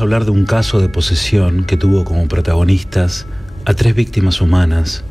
hablar de un caso de posesión que tuvo como protagonistas a tres víctimas humanas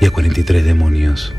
y a 43 demonios.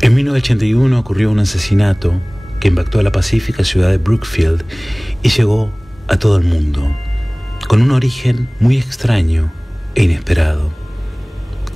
En 1981 ocurrió un asesinato que impactó a la pacífica ciudad de Brookfield y llegó a todo el mundo, con un origen muy extraño e inesperado.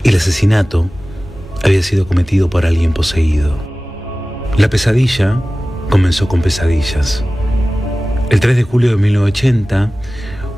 El asesinato había sido cometido por alguien poseído. La pesadilla comenzó con pesadillas. El 3 de julio de 1980,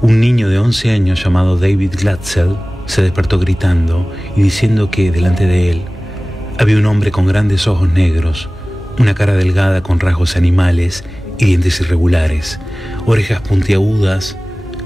un niño de 11 años llamado David Glatzel se despertó gritando y diciendo que delante de él había un hombre con grandes ojos negros, una cara delgada con rasgos animales y dientes irregulares, orejas puntiagudas,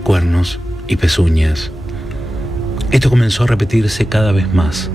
cuernos y pezuñas. Esto comenzó a repetirse cada vez más.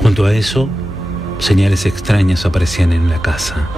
Junto a eso, señales extrañas aparecían en la casa.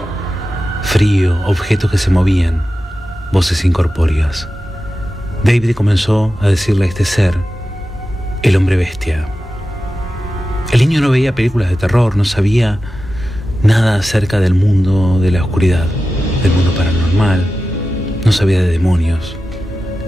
Frío, objetos que se movían, voces incorpóreas. David comenzó a decirle a este ser, el hombre bestia. El niño no veía películas de terror, no sabía nada acerca del mundo de la oscuridad, del mundo paranormal, no sabía de demonios.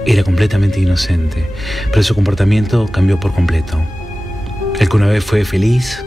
Era completamente inocente, pero su comportamiento cambió por completo. El que una vez fue feliz,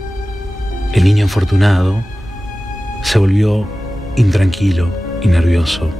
el niño afortunado, se volvió intranquilo y nervioso.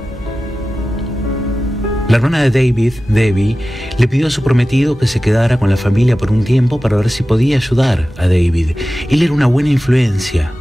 La hermana de David, Debbie, le pidió a su prometido que se quedara con la familia por un tiempo para ver si podía ayudar a David. Él era una buena influencia,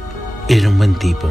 era un buen tipo.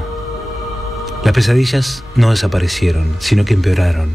Las pesadillas no desaparecieron, sino que empeoraron.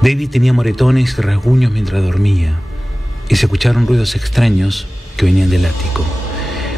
David tenía moretones y rasguños mientras dormía, y se escucharon ruidos extraños que venían del ático.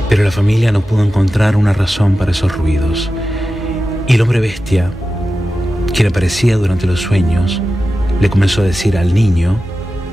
Pero la familia no pudo encontrar una razón para esos ruidos. Y el hombre bestia quien aparecía durante los sueños, le comenzó a decir al niño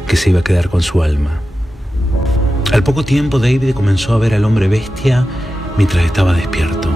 que se iba a quedar con su alma. Al poco tiempo David comenzó a ver al hombre bestia mientras estaba despierto.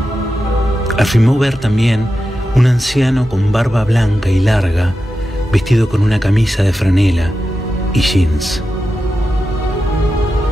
Afirmó ver también un anciano con barba blanca y larga, vestido con una camisa de franela y jeans.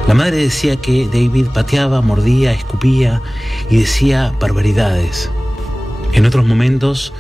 La madre decía que David pateaba, mordía, escupía y decía barbaridades. En otros momentos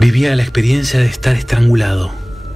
Vivía la experiencia de estar estrangulado,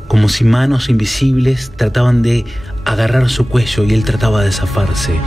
como si manos invisibles trataban de agarrar su cuello y él trataba de zafarse.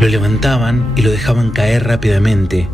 Lo levantaban y lo dejaban caer rápidamente,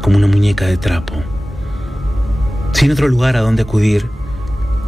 como una muñeca de trapo. Sin otro lugar a donde acudir,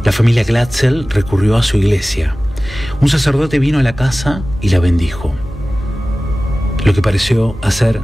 la familia Glatzel recurrió a su iglesia. Un sacerdote vino a la casa y la bendijo, lo que pareció hacer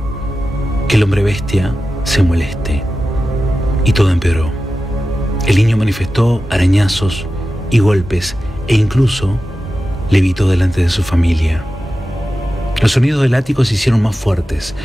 que el hombre bestia se moleste, y todo empeoró. El niño manifestó arañazos y golpes e incluso levitó delante de su familia. Los sonidos del ático se hicieron más fuertes.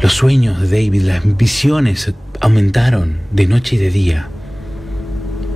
Los sueños de David, las visiones aumentaron de noche y de día.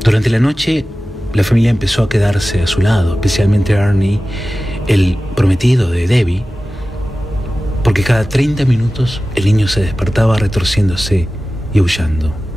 Durante la noche, la familia empezó a quedarse a su lado, especialmente Ernie, el prometido de Debbie, porque cada 30 minutos el niño se despertaba retorciéndose y aullando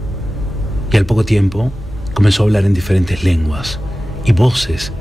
y al poco tiempo comenzó a hablar en diferentes lenguas y voces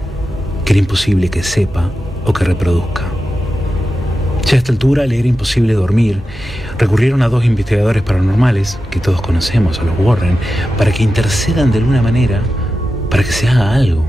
que era imposible que sepa o que reproduzca. Ya a esta altura le era imposible dormir. Recurrieron a dos investigadores paranormales, que todos conocemos, a los Warren, para que intercedan de alguna manera para que se haga algo.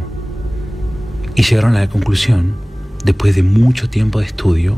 Y llegaron a la conclusión, después de mucho tiempo de estudio,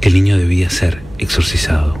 que el niño debía ser exorcizado.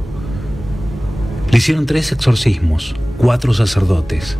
Le hicieron tres exorcismos, cuatro sacerdotes.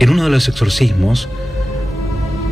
En uno de los exorcismos,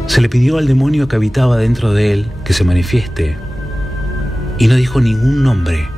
se le pidió al demonio que habitaba dentro de él que se manifieste. Y no dijo ningún nombre,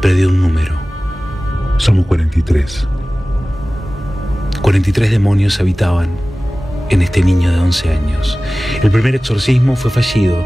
pero dio un número. Somos 43. 43 demonios habitaban en este niño de 11 años. El primer exorcismo fue fallido.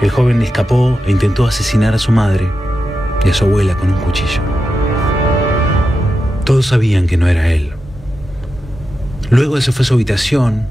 El joven escapó e intentó asesinar a su madre y a su abuela con un cuchillo. Todos sabían que no era él. Luego se fue a su habitación,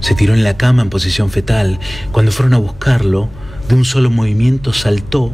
se tiró en la cama en posición fetal. Cuando fueron a buscarlo, de un solo movimiento saltó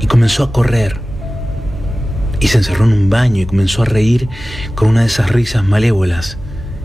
y comenzó a correr. Y se encerró en un baño y comenzó a reír con una de esas risas malévolas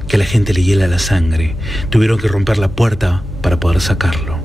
que a la gente le hiela la sangre. Tuvieron que romper la puerta para poder sacarlo.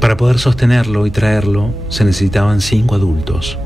Para poder sostenerlo y traerlo se necesitaban cinco adultos.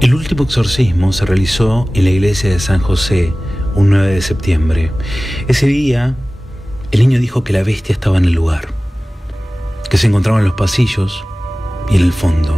El último exorcismo se realizó en la iglesia de San José un 9 de septiembre. Ese día el niño dijo que la bestia estaba en el lugar, que se encontraba en los pasillos y en el fondo.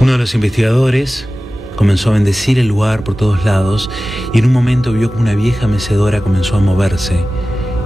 Uno de los investigadores comenzó a bendecir el lugar por todos lados y en un momento vio que una vieja mecedora comenzó a moverse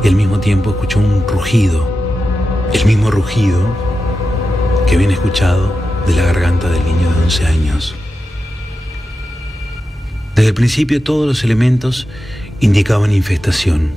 y al mismo tiempo escuchó un rugido, el mismo rugido que habían escuchado de la garganta del niño de 11 años. Desde el principio todos los elementos indicaban infestación,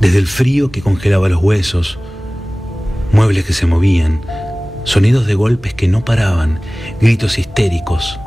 desde el frío que congelaba los huesos, muebles que se movían, sonidos de golpes que no paraban, gritos histéricos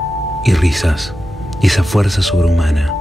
y risas, y esa fuerza sobrehumana.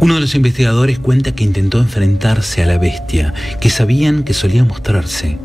Uno de los investigadores cuenta que intentó enfrentarse a la bestia, que sabían que solía mostrarse,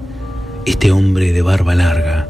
este hombre de barba larga.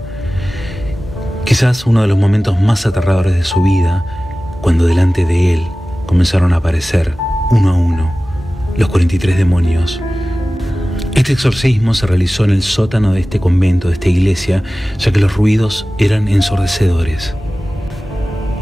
Quizás uno de los momentos más aterradores de su vida, cuando delante de él comenzaron a aparecer, uno a uno, los 43 demonios. Este exorcismo se realizó en el sótano de este convento, de esta iglesia, ya que los ruidos eran ensordecedores.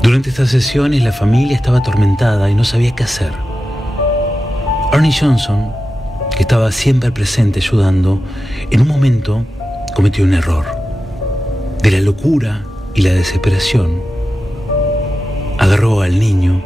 Durante estas sesiones la familia estaba atormentada y no sabía qué hacer. Arnie Johnson, que estaba siempre presente ayudando, en un momento cometió un error. De la locura y la desesperación, agarró al niño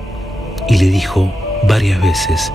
y le dijo varias veces,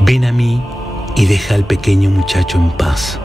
ven a mí y deja al pequeño muchacho en paz.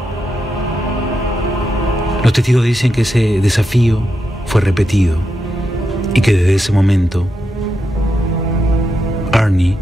Los testigos dicen que ese desafío fue repetido y que desde ese momento Arnie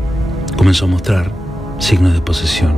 comenzó a mostrar signos de posesión.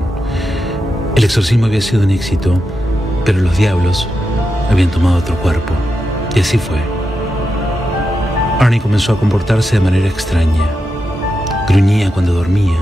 El exorcismo había sido un éxito, pero los diablos habían tomado otro cuerpo. Y así fue. Arnie comenzó a comportarse de manera extraña. Gruñía cuando dormía.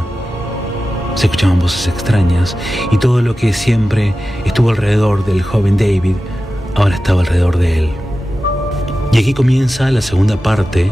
Se escuchaban voces extrañas y todo lo que siempre estuvo alrededor del joven David ahora estaba alrededor de él. Y aquí comienza la segunda parte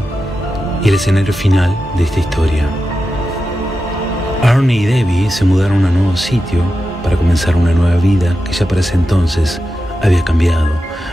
y el escenario final de esta historia. Arnie y Debbie se mudaron a un nuevo sitio para comenzar una nueva vida que ya para ese entonces había cambiado.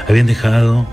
Habían dejado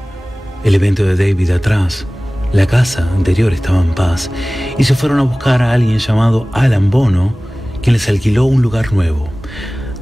el evento de David atrás, la casa anterior estaba en paz y se fueron a buscar a alguien llamado Alan Bono, quien les alquiló un lugar nuevo.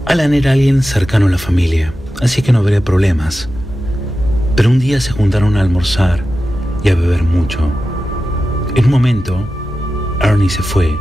Alan era alguien cercano a la familia, así que no habría problemas. Pero un día se juntaron a almorzar y a beber mucho. En un momento, Arnie se fue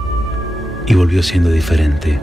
y volvió siendo diferente.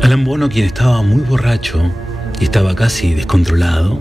Alan Bono, quien estaba muy borracho y estaba casi descontrolado,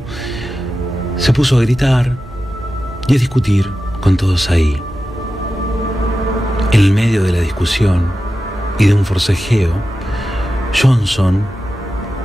se puso a gritar y a discutir con todos ahí. En el medio de la discusión y de un forcejeo, Johnson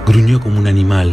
gruñó como un animal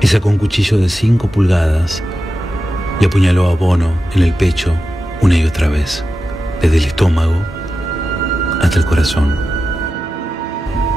y sacó un cuchillo de cinco pulgadas y apuñaló a Bono en el pecho una y otra vez, desde el estómago hasta el corazón.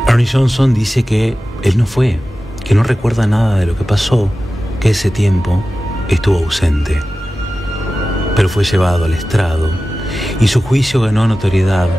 Arnie Johnson dice que él no fue, que no recuerda nada de lo que pasó, que ese tiempo estuvo ausente, pero fue llevado al estrado y su juicio ganó notoriedad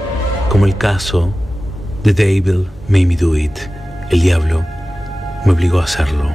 como el caso de Devil Made Me Do It, el diablo me obligó a hacerlo.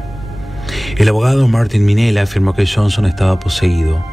El abogado Martin Minella afirmó que Johnson estaba poseído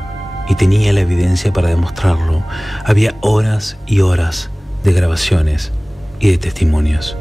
y tenía la evidencia para demostrarlo. Había horas y horas de grabaciones y de testimonios.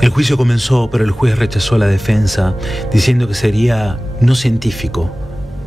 El juicio comenzó, pero el juez rechazó la defensa diciendo que sería no científico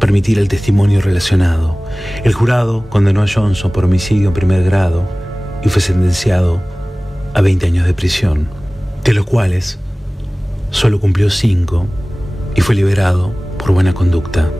permitir el testimonio relacionado. El jurado condenó a Johnson por homicidio en primer grado y fue sentenciado a 20 años de prisión, de los cuales solo cumplió 5 y fue liberado por buena conducta.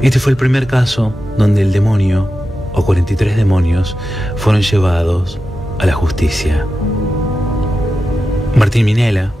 Este fue el primer caso donde el demonio o 43 demonios fueron llevados a la justicia. Martín Minella,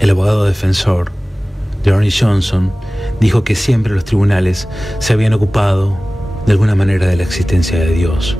el abogado defensor de Arnie Johnson, dijo que siempre los tribunales se habían ocupado de alguna manera de la existencia de Dios,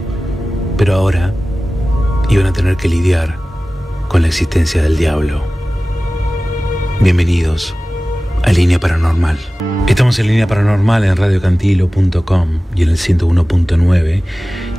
pero ahora iban a tener que lidiar con la existencia del diablo. Bienvenidos a Línea Paranormal. Estamos en Línea Paranormal en radiocantilo.com y en el 101.9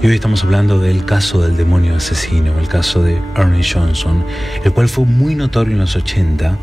y hoy estamos hablando del caso del demonio asesino, el caso de Ernie Johnson, el cual fue muy notorio en los 80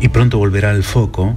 y pronto volverá al foco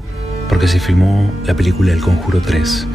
porque se filmó la película El Conjuro 3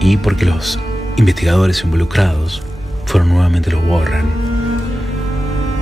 y porque los investigadores involucrados fueron nuevamente los Warren.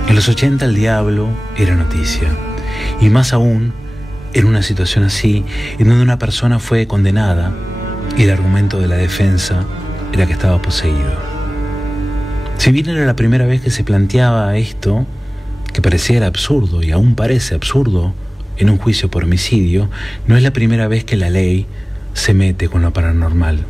En los 80 el diablo era noticia Y más aún en una situación así, en donde una persona fue condenada y el argumento de la defensa era que estaba poseído. Si bien era la primera vez que se planteaba esto, que pareciera absurdo y aún parece absurdo en un juicio por homicidio, no es la primera vez que la ley se mete con lo paranormal.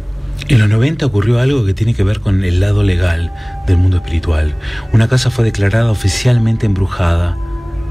En los 90 ocurrió algo que tiene que ver con el lado legal del mundo espiritual. Una casa fue declarada oficialmente embrujada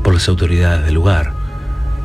por las autoridades del lugar.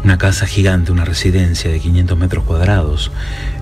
Una casa gigante, una residencia de 500 metros cuadrados.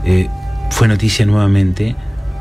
Eh, fue noticia nuevamente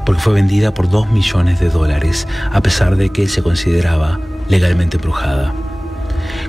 porque fue vendida por 2 millones de dólares, a pesar de que se consideraba legalmente embrujada.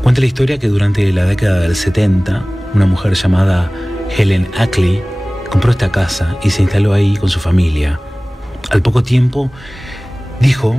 Cuenta la historia que durante la década del 70, una mujer llamada Helen Ackley compró esta casa y se instaló ahí con su familia. Al poco tiempo, dijo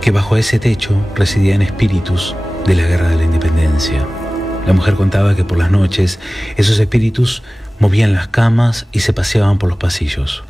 que bajo ese techo residían espíritus de la Guerra de la Independencia. La mujer contaba que por las noches esos espíritus movían las camas y se paseaban por los pasillos.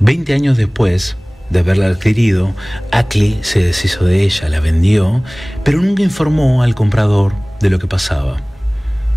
Veinte años después de haberla adquirido, Ackley se deshizo de ella, la vendió, pero nunca informó al comprador de lo que pasaba.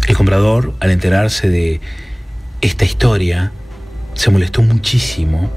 El comprador, al enterarse de esta historia, se molestó muchísimo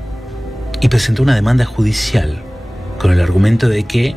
y presentó una demanda judicial con el argumento de que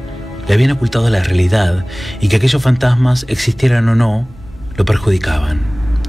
le habían ocultado la realidad y que aquellos fantasmas, existieran o no, lo perjudicaban.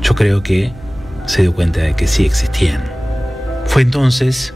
Yo creo que se dio cuenta de que sí existían. Fue entonces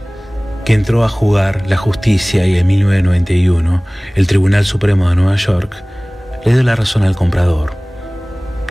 entró a jugar la justicia y en 1991 el Tribunal Supremo de Nueva York le dio la razón al comprador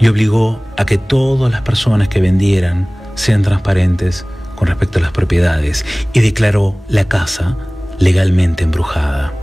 y obligó a que todas las personas que vendieran sean transparentes con respecto a las propiedades y declaró la casa legalmente embrujada.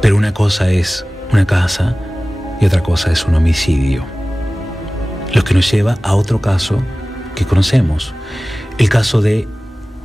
Pero una cosa es una casa y otra cosa es un homicidio. Lo que nos lleva a otro caso que conocemos, el caso de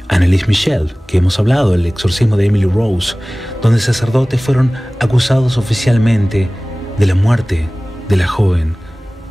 Annelies Michel, que hemos hablado, el exorcismo de Emily Rose, donde sacerdotes fueron acusados oficialmente de la muerte de la joven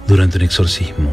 durante un exorcismo.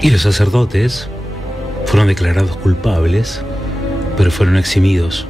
Y los sacerdotes fueron declarados culpables, pero fueron eximidos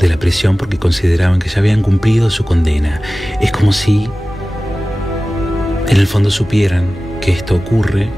de la prisión porque consideraban que ya habían cumplido su condena. Es como si en el fondo supieran que esto ocurre,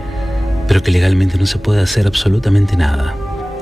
pero que legalmente no se puede hacer absolutamente nada.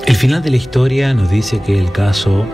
El final de la historia nos dice que el caso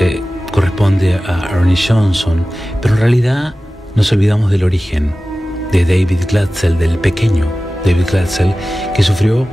eh, corresponde a Ernie Johnson, pero en realidad nos olvidamos del origen de David Glatzel, del pequeño David Glatzel, que sufrió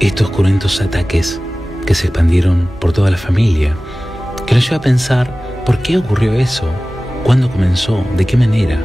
estos cruentos ataques que se expandieron por toda la familia, que nos lleva a pensar por qué ocurrió eso, cuándo comenzó, de qué manera.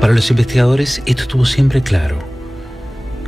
Para los investigadores esto estuvo siempre claro.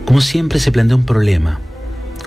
Como siempre se plantea un problema.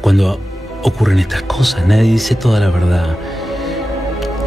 Cuando ocurren estas cosas, nadie dice toda la verdad.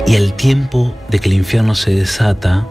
Y al tiempo de que el infierno se desata,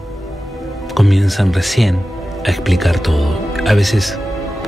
comienzan recién a explicar todo. A veces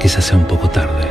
quizás sea un poco tarde.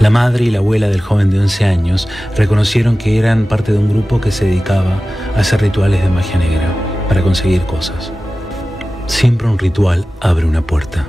La madre y la abuela del joven de 11 años reconocieron que eran parte de un grupo que se dedicaba a hacer rituales de magia negra para conseguir cosas. Siempre un ritual abre una puerta.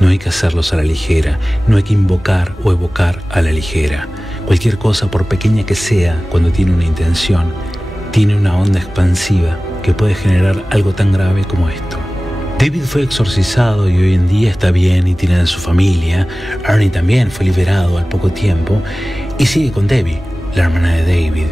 No hay que hacerlos a la ligera, no hay que invocar o evocar a la ligera. Cualquier cosa, por pequeña que sea, cuando tiene una intención, tiene una onda expansiva que puede generar algo tan grave como esto. David fue exorcizado y hoy en día está bien y tiene a su familia. Ernie también fue liberado al poco tiempo y sigue con Debbie, la hermana de David.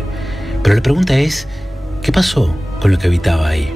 Pero la pregunta es, ¿qué pasó con lo que habitaba ahí?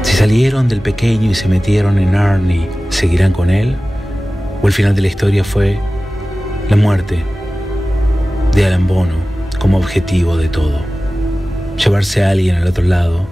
Si salieron del pequeño y se metieron en Ernie, ¿seguirán con él? ¿O el final de la historia fue la muerte de Alan Bono como objetivo de todo? Llevarse a alguien al otro lado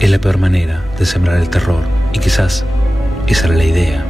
es la peor manera de sembrar el terror y quizás esa era la idea.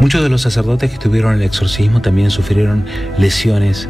Muchos de los sacerdotes que estuvieron en el exorcismo también sufrieron lesiones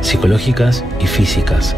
psicológicas y físicas.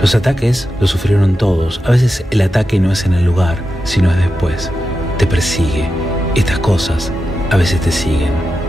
Los ataques los sufrieron todos. A veces el ataque no es en el lugar, sino es después. Te persigue. Estas cosas a veces te siguen.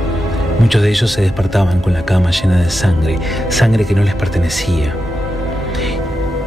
Muchos de ellos se despertaban con la cama llena de sangre, sangre que no les pertenecía.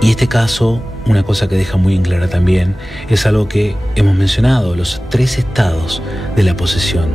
Y este caso, una cosa que deja muy en clara también, es algo que hemos mencionado, los tres estados de la posesión.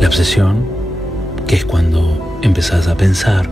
La obsesión, que es cuando empezás a pensar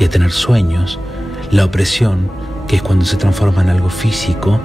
y a tener sueños, la opresión, que es cuando se transforma en algo físico,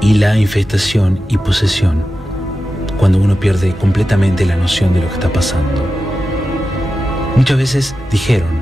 y la infestación y posesión, cuando uno pierde completamente la noción de lo que está pasando. Muchas veces dijeron,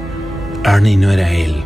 Arnie no era él.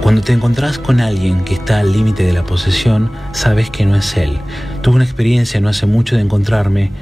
Cuando te encontrás con alguien que está al límite de la posesión, sabes que no es él. Tuve una experiencia no hace mucho de encontrarme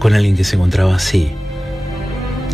con alguien que se encontraba así.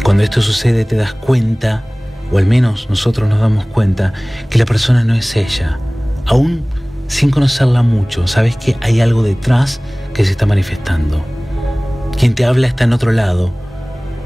Cuando esto sucede te das cuenta, o al menos nosotros nos damos cuenta, que la persona no es ella. Aún sin conocerla mucho, sabes que hay algo detrás que se está manifestando. Quien te habla está en otro lado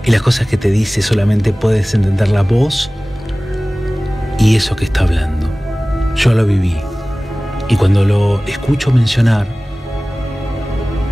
y las cosas que te dice solamente puedes entender la voz y eso que está hablando. Yo lo viví y cuando lo escucho mencionar,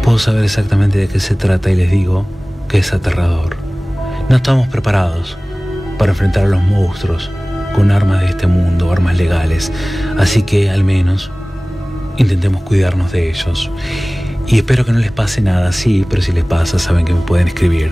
puedo saber exactamente de qué se trata y les digo que es aterrador. No estamos preparados para enfrentar a los monstruos con armas de este mundo, armas legales, así que al menos intentemos cuidarnos de ellos. Y espero que no les pase nada, sí, pero si les pasa, saben que me pueden escribir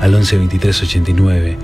al 11 23 89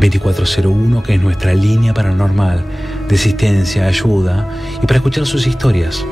2401, que es nuestra línea paranormal de asistencia, ayuda y para escuchar sus historias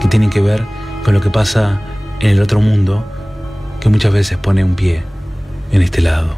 que tienen que ver con lo que pasa en el otro mundo que muchas veces pone un pie en este lado.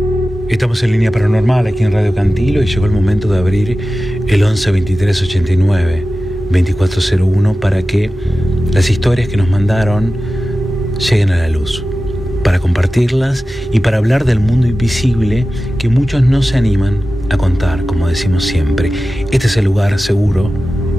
Estamos en línea paranormal aquí en Radio Cantilo y llegó el momento de abrir el 11 23 89 2401 para que las historias que nos mandaron lleguen a la luz para compartirlas y para hablar del mundo invisible que muchos no se animan a contar, como decimos siempre. Este es el lugar seguro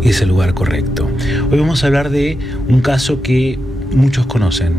y es el lugar correcto. Hoy vamos a hablar de un caso que muchos conocen,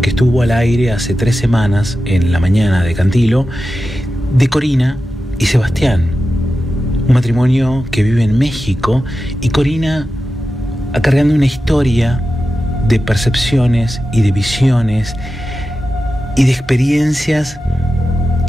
que estuvo al aire hace tres semanas en la mañana de Cantilo, de Corina y Sebastián. Un matrimonio que vive en México y Corina acarreando una historia de percepciones y de visiones y de experiencias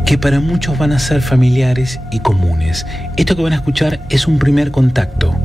que para muchos van a ser familiares y comunes. Esto que van a escuchar es un primer contacto.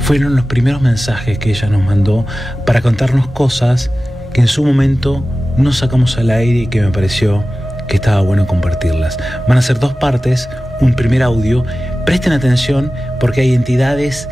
Fueron los primeros mensajes que ella nos mandó para contarnos cosas que en su momento no sacamos al aire y que me pareció que estaba bueno compartirlas. Van a ser dos partes, un primer audio. Presten atención porque hay entidades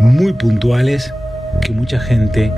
muy puntuales que mucha gente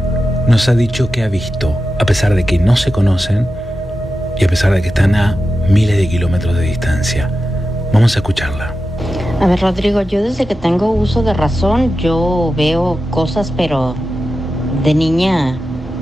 nos ha dicho que ha visto, a pesar de que no se conocen y a pesar de que están a miles de kilómetros de distancia. Vamos a escucharla. A ver, Rodrigo, yo desde que tengo uso de razón, yo veo cosas, pero de niña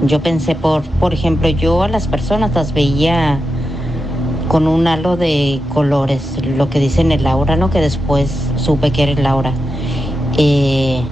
yo pensé por, por ejemplo, yo a las personas las veía con un halo de colores, lo que dicen el aura, ¿no? Que después supe que era el aura. Eh,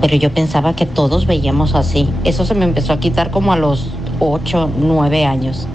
pero yo pensaba que todos veíamos así. Eso se me empezó a quitar como a los 8, 9 años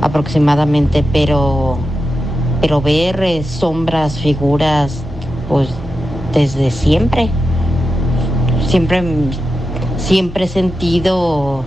aproximadamente, pero, pero ver eh, sombras, figuras, pues desde siempre. Siempre, siempre he sentido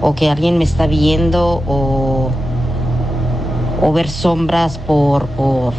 o que alguien me está viendo o, o ver sombras por, por,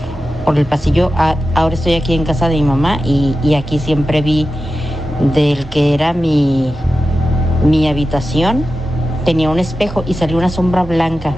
por el pasillo. ahora estoy aquí en casa de mi mamá y, y aquí siempre vi del que era mi, mi habitación, tenía un espejo y salió una sombra blanca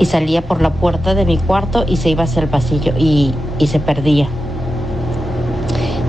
y salía por la puerta de mi cuarto y se iba hacia el pasillo y, y se perdía.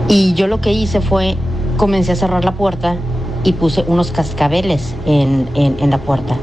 Y yo lo que hice fue, comencé a cerrar la puerta y puse unos cascabeles en, en la puerta.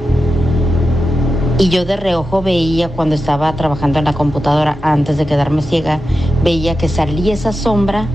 Y yo de reojo veía cuando estaba trabajando en la computadora antes de quedarme ciega, veía que salía esa sombra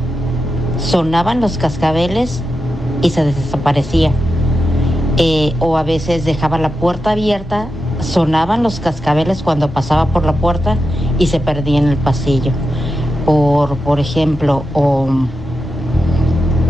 sonaban los cascabeles y se desaparecía. Eh, o a veces dejaba la puerta abierta, sonaban los cascabeles cuando pasaba por la puerta y se perdía en el pasillo. Por, por ejemplo, o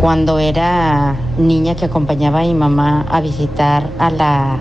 cuando era niña que acompañaba a mi mamá a visitar a la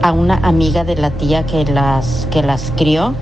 a una amiga de la tía que las que las crió,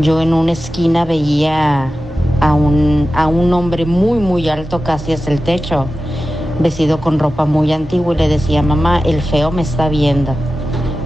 yo en una esquina veía a un, a un hombre muy, muy alto, casi hasta el techo, vestido con ropa muy antigua y le decía, mamá, el feo me está viendo.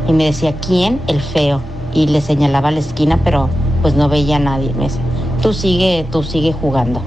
Y me decía, ¿quién? El feo. Y le señalaba la esquina, pero pues no veía a nadie. Me decía, tú sigue, tú sigue jugando.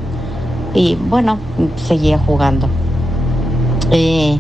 Y bueno, seguía jugando. Eh,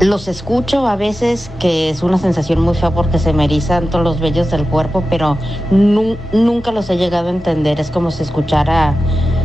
los escucho a veces, que es una sensación muy fea porque se me erizan todos los vellos del cuerpo, pero nunca los he llegado a entender. Es como si escuchara,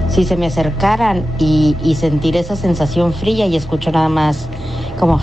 si se me acercaran y, y sentir esa sensación fría y escucho nada más como...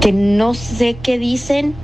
que no sé qué dicen,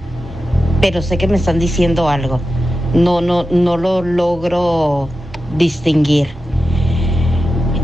pero sé que me están diciendo algo. No, no, no lo logro distinguir.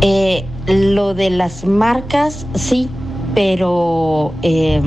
Eh, lo de las marcas, sí, pero eh,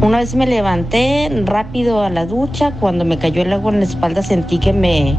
una vez me levanté rápido a la ducha, cuando me cayó el agua en la espalda sentí que me,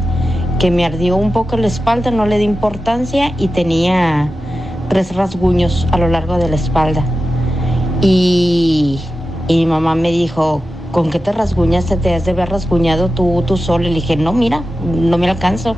que me ardió un poco la espalda, no le di importancia y tenía tres rasguños a lo largo de la espalda. Y, mi mamá me dijo, ¿con qué te rasguñaste? ¿Te has de haber rasguñado tú, tú solo? Y le dije, no, mira, no me alcanzo.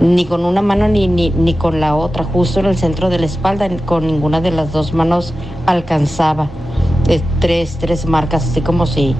Ni con una mano ni, ni, ni con la otra, justo en el centro de la espalda, con ninguna de las dos manos alcanzaba. tres, tres marcas, así como si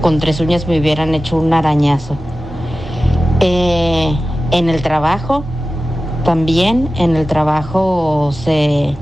con tres uñas me hubieran hecho un arañazo. Eh, en el trabajo, también en el trabajo se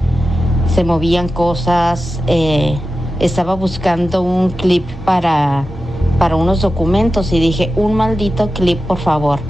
se movían cosas, eh, estaba buscando un clip para, para unos documentos y dije, un maldito clip, por favor,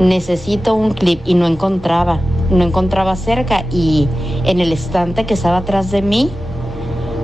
necesito un clip y no encontraba, no encontraba cerca y en el estante que estaba atrás de mí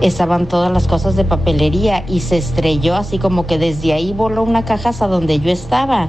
estaban todas las cosas de papelería y se estrelló así como que desde ahí voló una caja hasta donde yo estaba.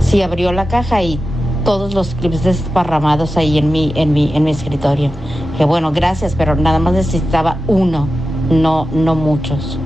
Se abrió la caja y todos los clips desparramados ahí en mi, en mi, en mi escritorio. Que bueno, gracias, pero nada más necesitaba uno, no, no muchos.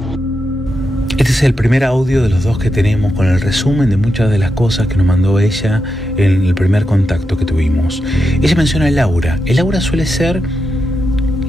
Este es el primer audio de los dos que tenemos con el resumen de muchas de las cosas que nos mandó ella en el primer contacto que tuvimos. Ella menciona el aura. El aura suele ser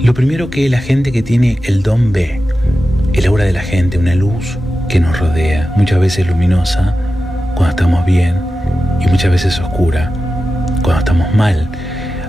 lo primero que la gente que tiene el don ve. El aura de la gente, una luz que nos rodea, muchas veces luminosa cuando estamos bien y muchas veces oscura cuando estamos mal.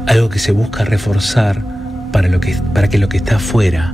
Algo que se busca reforzar para, lo que, para que lo que está afuera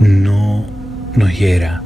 no nos hiera,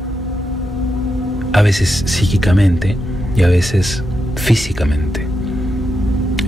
a veces psíquicamente y a veces físicamente.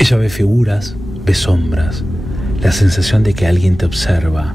Ella ve figuras, ve sombras, la sensación de que alguien te observa.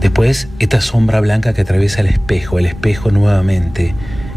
Después, esta sombra blanca que atraviesa el espejo, el espejo nuevamente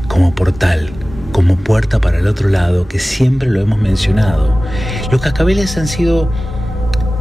como portal, como puerta para el otro lado, que siempre lo hemos mencionado. Los cascabeles han sido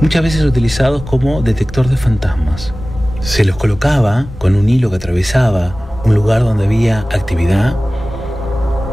muchas veces utilizados como detector de fantasmas. Se los colocaba con un hilo que atravesaba un lugar donde había actividad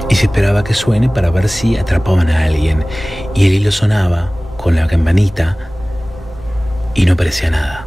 y se esperaba que suene para ver si atrapaban a alguien. Y el hilo sonaba con la campanita y no parecía nada.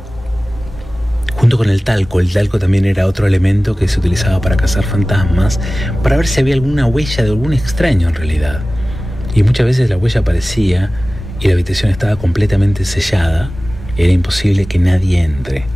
Junto con el talco, el talco también era otro elemento que se utilizaba para cazar fantasmas, para ver si había alguna huella de algún extraño en realidad. Y muchas veces la huella aparecía y la habitación estaba completamente sellada, era imposible que nadie entre.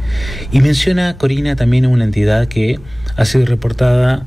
Y menciona Corina también una entidad que ha sido reportada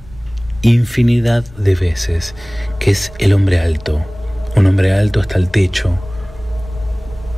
infinidad de veces, que es el hombre alto. Un hombre alto hasta el techo,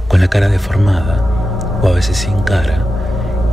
con la cara deformada, o a veces sin cara,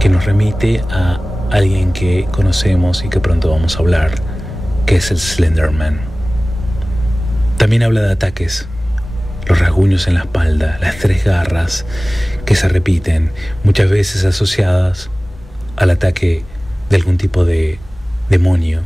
que nos remite a alguien que conocemos y que pronto vamos a hablar, que es el Slenderman. También habla de ataques, los rasguños en la espalda, las tres garras que se repiten, muchas veces asociadas al ataque de algún tipo de demonio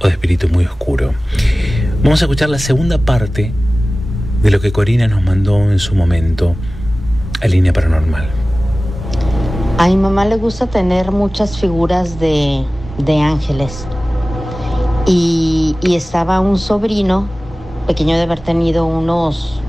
o de espíritu muy oscuro. Vamos a escuchar la segunda parte de lo que Corina nos mandó en su momento a Línea Paranormal. A mi mamá le gusta tener muchas figuras de, ángeles. Y, y estaba un sobrino, pequeño de haber tenido unos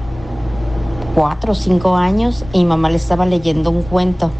cuatro o cinco años y mi mamá le estaba leyendo un cuento.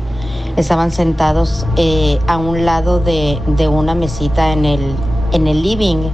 Estaban sentados eh, a un lado de, una mesita en el, en el living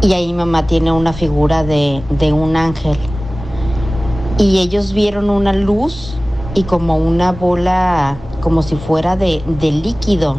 y ahí mamá tiene una figura de, un ángel. Y ellos vieron una luz y como una bola, como si fuera de, de líquido,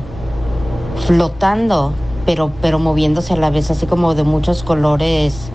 flotando, pero, pero moviéndose a la vez, así como de muchos colores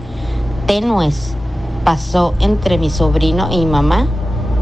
tenues pasó entre mi sobrino y mi mamá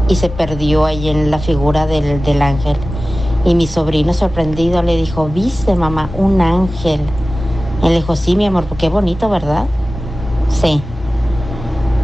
y se perdió ahí en la figura del, ángel. Y mi sobrino sorprendido le dijo, ¿viste mamá un ángel? Él le dijo, sí, mi amor, qué bonito, ¿verdad? Sí.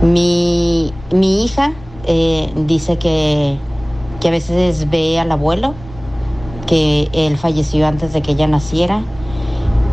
Mi, mi hija eh, dice que, que a veces ve al abuelo, que él falleció antes de que ella naciera.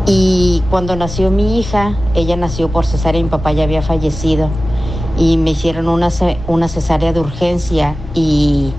Y cuando nació mi hija, ella nació por cesárea y mi papá ya había fallecido y me hicieron una, una cesárea de urgencia y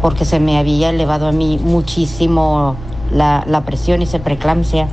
porque se me había elevado a mí muchísimo la, presión y se preeclampsia.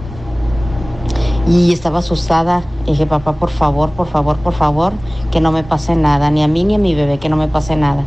y estaba asustada. dije, papá, por favor, por favor, por favor, que no me pase nada, ni a mí ni a mi bebé, que no me pase nada.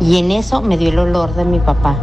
Y en eso me dio el olor de mi papá,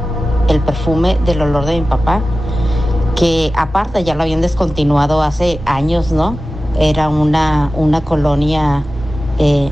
el perfume del olor de mi papá, que aparte ya lo habían descontinuado hace años, ¿no? Era una, una colonia, eh,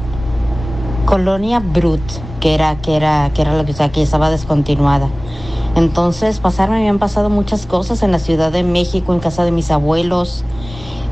colonia Brut, que era, que era, que era lo que, que estaba descontinuada. Entonces pasaron, me habían pasado muchas cosas en la Ciudad de México, en casa de mis abuelos,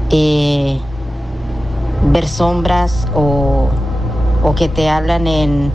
eh, ver sombras o, que te hablan en,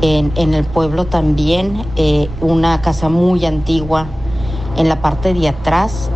en, el pueblo también, eh, una casa muy antigua, en la parte de atrás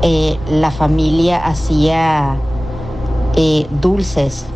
eh, la familia hacía dulces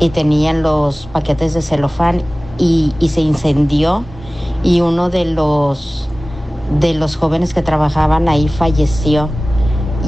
y tenían los paquetes de celofán y, y se incendió y uno de los de los jóvenes que trabajaban ahí falleció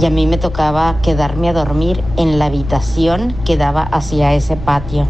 y a mí me tocaba quedarme a dormir en la habitación que daba hacia ese patio.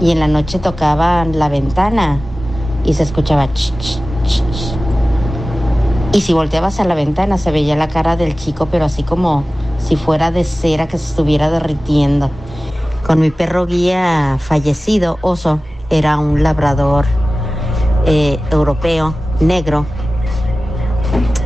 Y en la noche tocaba la ventana y se escuchaba ch, ch, ch, Y si volteabas a la ventana se veía la cara del chico, pero así como si fuera de cera que se estuviera derritiendo. Con mi perro guía fallecido, Oso, era un labrador eh, europeo, negro.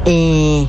Eh,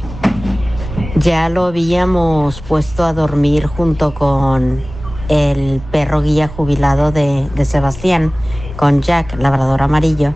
ya lo habíamos puesto a dormir junto con el perro guía jubilado de, Sebastián, con Jack, labrador amarillo.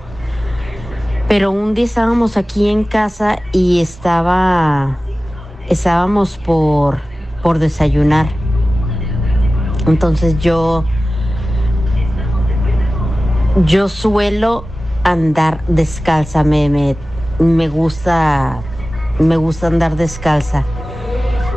Pero un día estábamos aquí en casa y estaba, estábamos por, por desayunar. Entonces yo, yo suelo andar descalza, me, me, me gusta me gusta andar descalza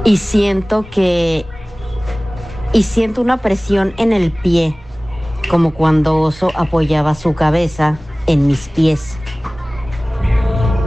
y siento que y siento una presión en el pie, como cuando Oso apoyaba su cabeza en mis pies.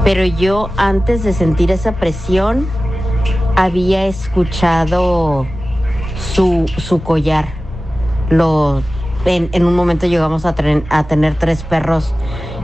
Pero yo antes de sentir esa presión había escuchado su, collar. Lo, en, en, un momento llegamos a, a tener tres perros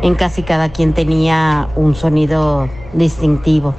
en casi cada quien tenía un sonido distintivo.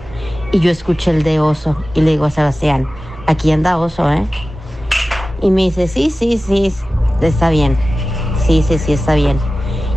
Y yo escuché el de oso y le digo a Sebastián, aquí anda oso, ¿eh? Y me dice, sí, sí, sí, está bien. Sí, sí, sí, está bien.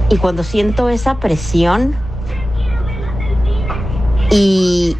Y cuando siento esa presión y,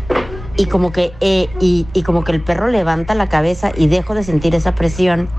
y como que eh, y, y como que el perro levanta la cabeza y dejo de sentir esa presión,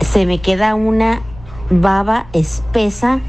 se me queda una baba espesa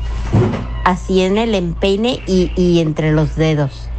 así en el empeine y, entre los dedos.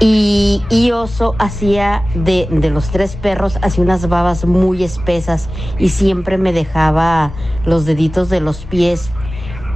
Y, Oso hacía de, los tres perros, hacía unas babas muy espesas y siempre me dejaba los deditos de los pies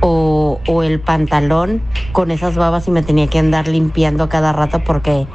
o, el pantalón con esas babas y me tenía que andar limpiando cada rato porque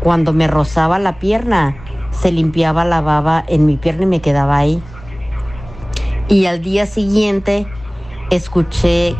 cuando me rozaba la pierna se limpiaba la baba en mi pierna y me quedaba ahí. Y al día siguiente escuché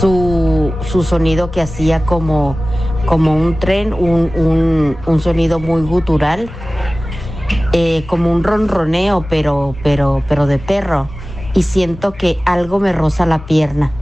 su, su sonido que hacía como, como un tren, un, un, sonido muy gutural, eh, como un ronroneo, pero, pero, pero de perro. Y siento que algo me roza la pierna.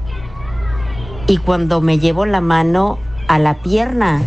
Y cuando me llevo la mano a la pierna,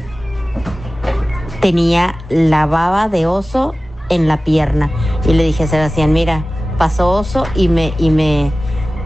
tenía la baba de oso en la pierna. Y le dije a Sebastián, mira, pasó oso y me, y me,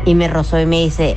y me rozó y me dice,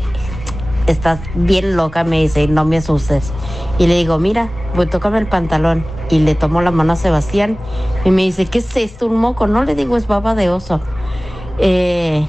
estás bien loca, me dice, no me asustes. Y le digo, mira, pues tócame el pantalón. Y le tomo la mano a Sebastián y me dice, ¿qué es esto? Un moco. No le digo, es baba de oso. Eh,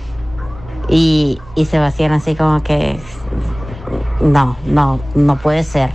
y, y Sebastián así como que, no, no, no puede ser.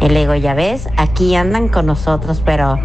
Y le digo, ya ves, aquí andan con nosotros, pero,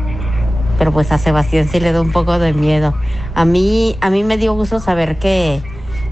pero pues a Sebastián sí le da un poco de miedo. A mí, a mí me dio gusto saber que,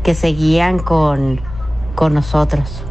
que seguían con, con nosotros.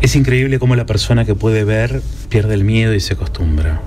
Es increíble cómo la persona que puede ver pierde el miedo y se acostumbra.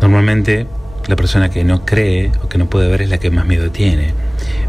Normalmente la persona que no cree o que no puede ver es la que más miedo tiene.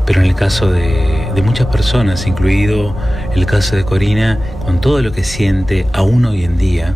Pero en el caso de, muchas personas, incluido el caso de Corina, con todo lo que siente aún hoy en día,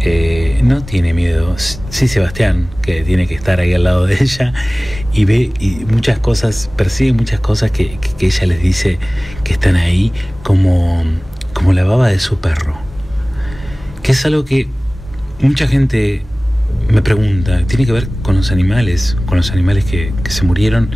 eh, no tiene miedo. Sí, Sebastián, que tiene que estar ahí al lado de ella y ve y muchas cosas, percibe muchas cosas que, que ella les dice que están ahí como, como la baba de su perro. Que es algo que mucha gente me pregunta, tiene que ver con los animales, con los animales que, que se murieron,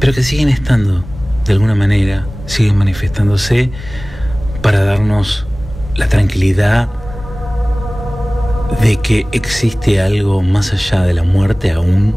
pero que siguen estando de alguna manera, siguen manifestándose para darnos la tranquilidad de que existe algo más allá de la muerte aún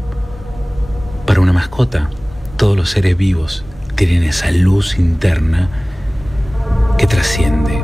para una mascota. Todos los seres vivos tienen esa luz interna que trasciende.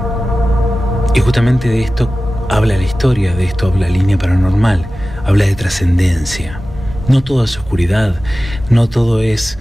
Y justamente de esto habla la historia, de esto habla la línea paranormal, habla de trascendencia. No todo es oscuridad, no todo es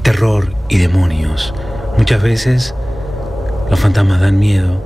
terror y demonios. Muchas veces los fantasmas dan miedo,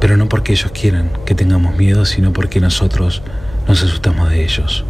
pero no porque ellos quieran que tengamos miedo, sino porque nosotros nos asustamos de ellos.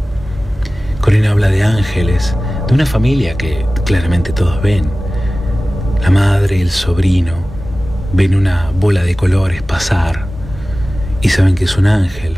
Corina habla de ángeles, de una familia que claramente todos ven. La madre el sobrino ven una bola de colores pasar y saben que es un ángel.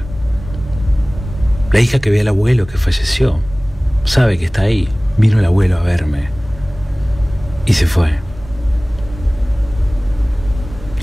La hija que ve al abuelo que falleció sabe que está ahí. Vino el abuelo a verme y se fue.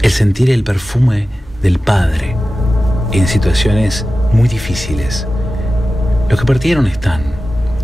El sentir el perfume del padre en situaciones muy difíciles. Los que partieron están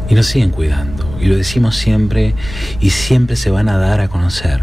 y nos siguen cuidando. Y lo decimos siempre y siempre se van a dar a conocer.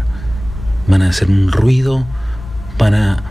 Van a hacer un ruido, van a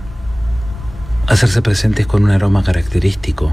hacerse presentes con un aroma característico,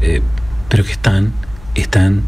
eh, pero que están, están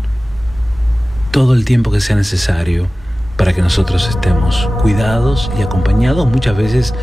todo el tiempo que sea necesario para que nosotros estemos cuidados y acompañados, muchas veces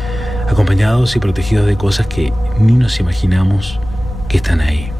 acompañados y protegidos de cosas que ni nos imaginamos que están ahí.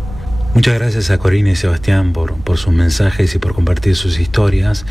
Muchas gracias a Corina y Sebastián por, por sus mensajes y por compartir sus historias.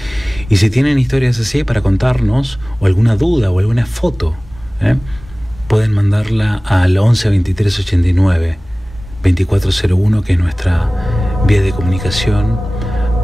Y si tienen historias así para contarnos, o alguna duda o alguna foto, ¿eh? pueden mandarla al 11 23 89 2401, que es nuestra vía de comunicación,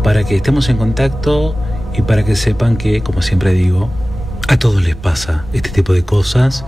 para que estemos en contacto y para que sepan que, como siempre digo, a todos les pasa este tipo de cosas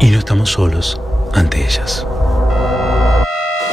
y no estamos solos ante ellas.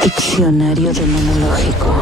Diccionario demonológico.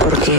Porque,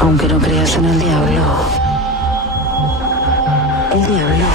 aunque no creas en el diablo, el diablo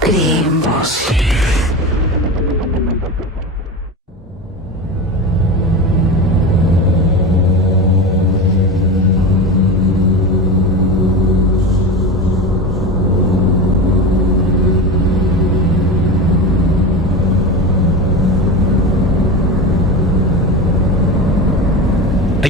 cree Hay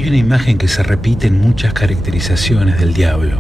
una imagen que se repite en muchas caracterizaciones del diablo,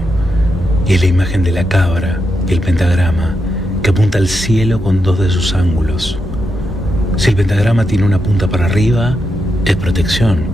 y es la imagen de la cabra y el pentagrama que apunta al cielo con dos de sus ángulos. Si el pentagrama tiene una punta para arriba, es protección.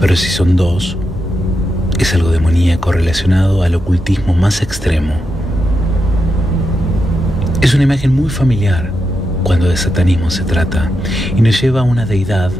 Pero si son dos, es algo demoníaco relacionado al ocultismo más extremo. Es una imagen muy familiar cuando de satanismo se trata y nos lleva a una deidad,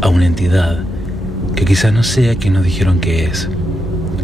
a una entidad que quizás no sea quien nos dijeron que es.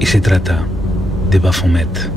Y se trata de Baphomet.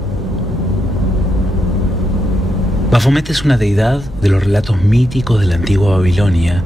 Baphomet es una deidad de los relatos míticos de la antigua Babilonia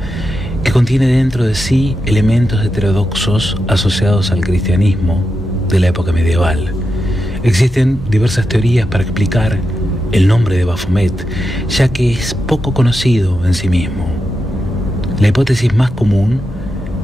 que contiene dentro de sí elementos heterodoxos asociados al cristianismo de la época medieval. Existen diversas teorías para explicar el nombre de Baphomet, ya que es poco conocido en sí mismo. La hipótesis más común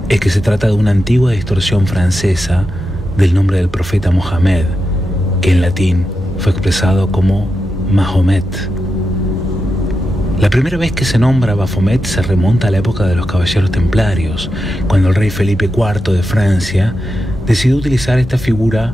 es que se trata de una antigua distorsión francesa del nombre del profeta Mohamed, que en latín fue expresado como Mahomet. La primera vez que se nombra Baphomet se remonta a la época de los caballeros templarios, cuando el rey Felipe IV de Francia decidió utilizar esta figura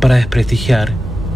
para desprestigiar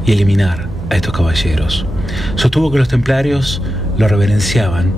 y eliminar a estos caballeros. Sostuvo que los templarios lo reverenciaban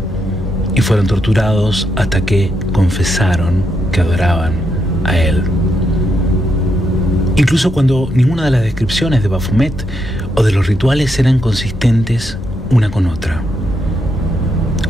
y fueron torturados hasta que confesaron que adoraban a él. Incluso cuando ninguna de las descripciones de Baphomet o de los rituales eran consistentes una con otra.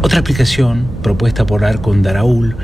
Otra explicación, propuesta por Arkon Daraul,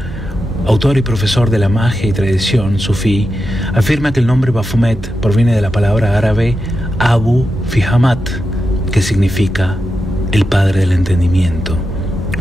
autor y profesor de la magia y tradición sufí, afirma que el nombre Baphomet proviene de la palabra árabe Abu Fihamat, que significa el padre del entendimiento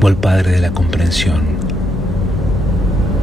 o el padre de la comprensión.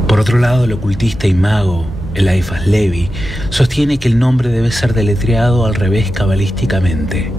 Por otro lado, el ocultista y mago Eliphas Levi sostiene que el nombre debe ser deletreado al revés cabalísticamente,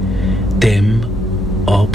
Tem of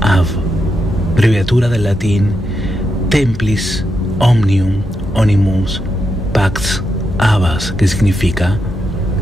Av, abreviatura del latín Templis Omnium Onimus Pax Abbas, que significa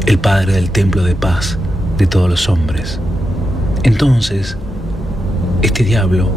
el Padre del Templo de Paz de todos los hombres. Entonces, este diablo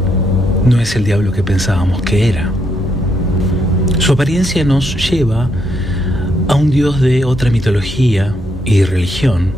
no es el diablo que pensábamos que era. Su apariencia nos lleva a un dios de otra mitología y religión,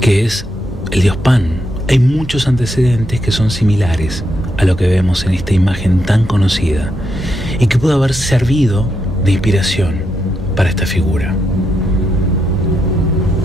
que es el dios Pan. Hay muchos antecedentes que son similares a lo que vemos en esta imagen tan conocida y que pudo haber servido de inspiración para esta figura.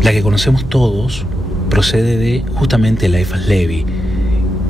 La que conocemos todos procede de justamente Eliphas Levi.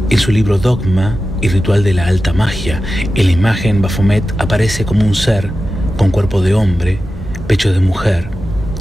En su libro Dogma y Ritual de la Alta Magia, en la imagen Baphomet aparece como un ser con cuerpo de hombre, pecho de mujer,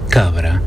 cabra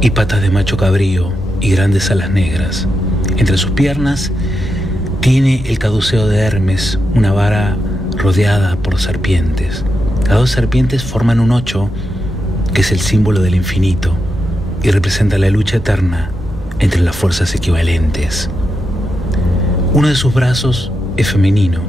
y patas de macho cabrío y grandes alas negras. Entre sus piernas tiene el caduceo de Hermes, una vara rodeada por serpientes. Las dos serpientes forman un ocho, que es el símbolo del infinito, y representa la lucha eterna entre las fuerzas equivalentes. Uno de sus brazos es femenino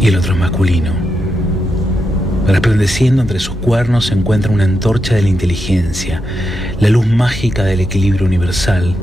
y el otro es masculino. Resplandeciendo entre sus cuernos se encuentra una antorcha de la inteligencia, la luz mágica del equilibrio universal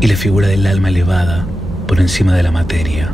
y la figura del alma elevada por encima de la materia.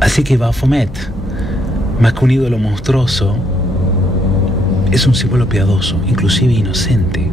Así que Baphomet, más que un ídolo monstruoso, es un símbolo piadoso, inclusive inocente,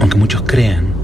aunque muchos crean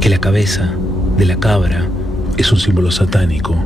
que la cabeza de la cabra es un símbolo satánico.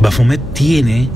Baphomet tiene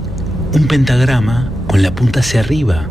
un pentagrama con la punta hacia arriba,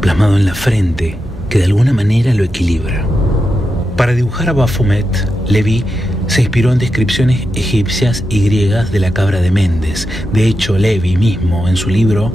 plasmado en la frente, que de alguna manera lo equilibra. Para dibujar a Baphomet, Levi se inspiró en descripciones egipcias y griegas de la cabra de Méndez. De hecho, Levi mismo, en su libro,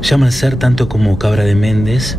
llama al ser tanto como cabra de Méndez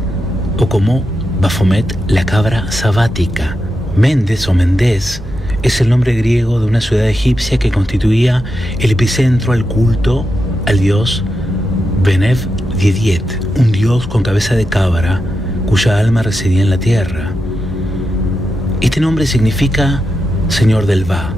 o como Baphomet la cabra sabática. Méndez o Méndez es el nombre griego de una ciudad egipcia que constituía el epicentro al culto al dios Benev Diediet, un dios con cabeza de cabra cuya alma residía en la tierra. Este nombre significa Señor del Ba,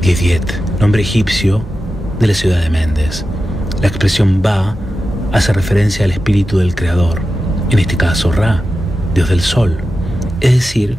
Diediet, nombre egipcio de la ciudad de Méndez. La expresión Ba hace referencia al espíritu del Creador, en este caso Ra, Dios del Sol, es decir,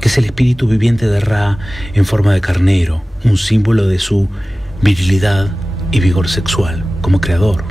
que es el espíritu viviente de Ra en forma de carnero, un símbolo de su virilidad y vigor sexual como creador.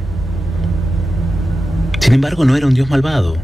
Sin embargo, no era un dios malvado.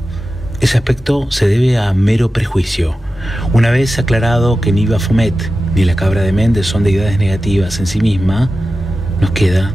Ese aspecto se debe a mero prejuicio. Una vez aclarado que ni Baphomet ni la cabra de Méndez son deidades negativas en sí misma, nos queda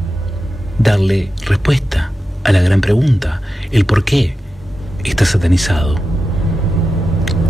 darle respuesta a la gran pregunta, el por qué está satanizado.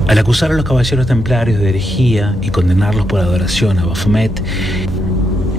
Al acusar a los caballeros templarios de herejía y condenarlos por adoración a Baphomet,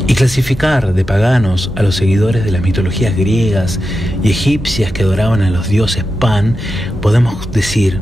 y clasificar de paganos a los seguidores de las mitologías griegas y egipcias que adoraban a los dioses Pan, podemos decir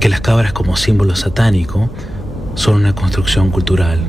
que las cabras como símbolo satánico son una construcción cultural,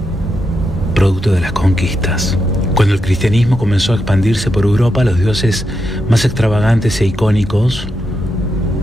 producto de las conquistas. Cuando el cristianismo comenzó a expandirse por Europa, los dioses más extravagantes e icónicos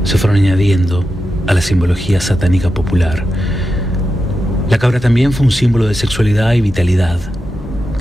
se fueron añadiendo a la simbología satánica popular. La cabra también fue un símbolo de sexualidad y vitalidad,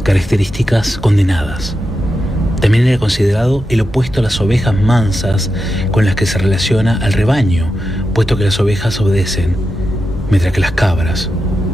características condenadas. También era considerado el opuesto a las ovejas mansas con las que se relaciona al rebaño, puesto que las ovejas obedecen, mientras que las cabras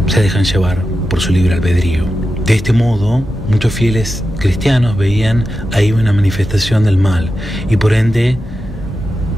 se dejan llevar por su libre albedrío. De este modo, muchos fieles cristianos veían ahí una manifestación del mal y por ende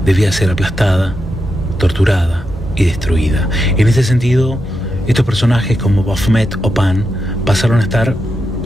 debía ser aplastada torturada y destruida. En ese sentido, estos personajes como Baphomet o Pan pasaron a estar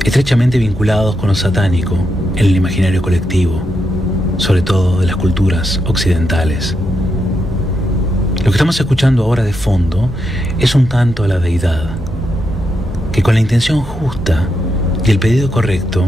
estrechamente vinculados con lo satánico en el imaginario colectivo, sobre todo de las culturas occidentales. Lo que estamos escuchando ahora de fondo es un canto a la deidad, que con la intención justa y el pedido correcto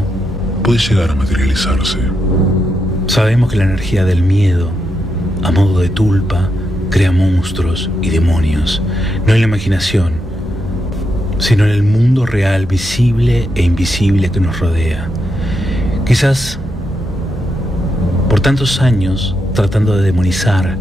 puede llegar a materializarse. Sabemos que la energía del miedo, a modo de tulpa, crea monstruos y demonios, no en la imaginación, sino en el mundo real, visible e invisible que nos rodea. Quizás por tantos años tratando de demonizar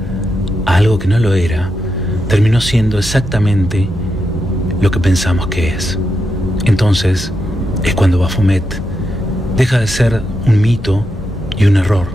a algo que no lo era, terminó siendo exactamente lo que pensamos que es. Entonces es cuando Baphomet deja de ser un mito y un error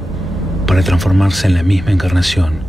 para transformarse en la misma encarnación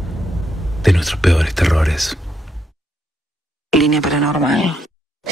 de nuestros peores terrores. Línea paranormal.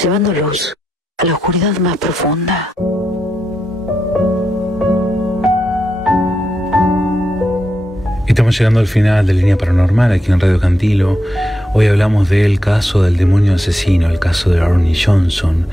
Llevando luz a la oscuridad más profunda. Estamos llegando al final de Línea Paranormal aquí en Radio Cantilo. Hoy hablamos del caso del demonio asesino, el caso de Arnie Johnson.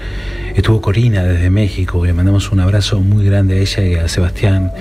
Estuvo Corina desde México, le mandamos un abrazo muy grande a ella y a Sebastián.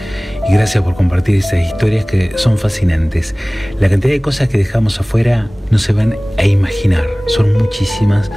Y gracias por compartir estas historias que son fascinantes. La cantidad de cosas que dejamos afuera no se van a imaginar, son muchísimas,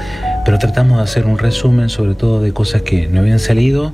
pero tratamos de hacer un resumen sobre todo de cosas que no habían salido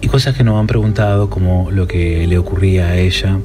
y cosas que nos han preguntado, como lo que le ocurría a ella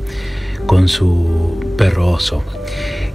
con su perro oso.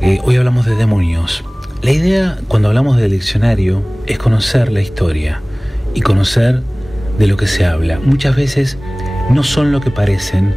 Eh, hoy hablamos de demonios. La idea cuando hablamos del diccionario es conocer la historia y conocer de lo que se habla. Muchas veces no son lo que parecen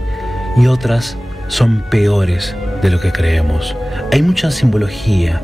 y otras son peores de lo que creemos. Hay mucha simbología,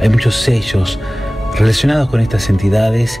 hay muchos sellos relacionados con estas entidades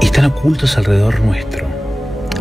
y están ocultos alrededor nuestro.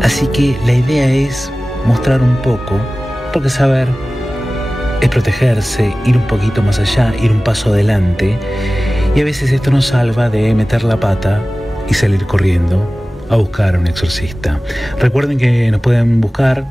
Así que la idea es mostrar un poco porque saber es protegerse, ir un poquito más allá, ir un paso adelante. Y a veces esto nos salva de meter la pata y salir corriendo a buscar a un exorcista. Recuerden que nos pueden buscar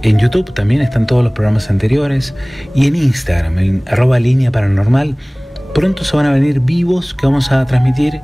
en YouTube, también están todos los programas anteriores, y en Instagram, en arroba línea paranormal. Pronto se van a venir vivos que vamos a transmitir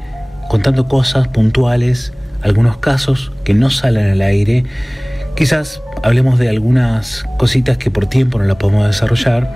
contando cosas puntuales, algunos casos que no salen al aire. Quizás hablemos de algunas cositas que por tiempo no las podemos desarrollar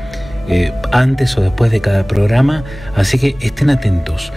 eh, antes o después de cada programa, así que estén atentos.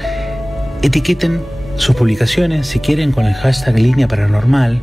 Etiqueten sus publicaciones, si quieren, con el hashtag línea paranormal,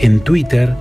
en Twitter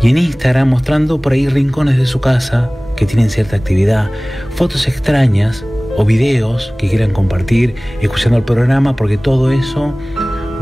y en Instagram, mostrando por ahí rincones de su casa que tienen cierta actividad, fotos extrañas o videos que quieran compartir escuchando el programa, porque todo eso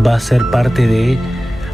va a ser parte de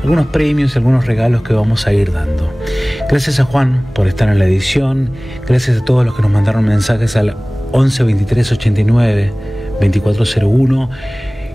algunos premios algunos regalos que vamos a ir dando. Gracias a Juan por estar en la edición, gracias a todos los que nos mandaron mensajes al 11 23 89 2401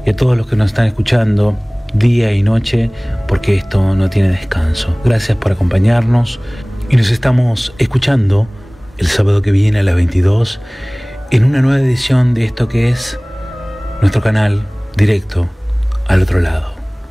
y a todos los que nos están escuchando día y noche porque esto no tiene descanso. Gracias por acompañarnos y nos estamos escuchando el sábado que viene a las 22 en una nueva edición de esto que es nuestro canal directo al otro lado.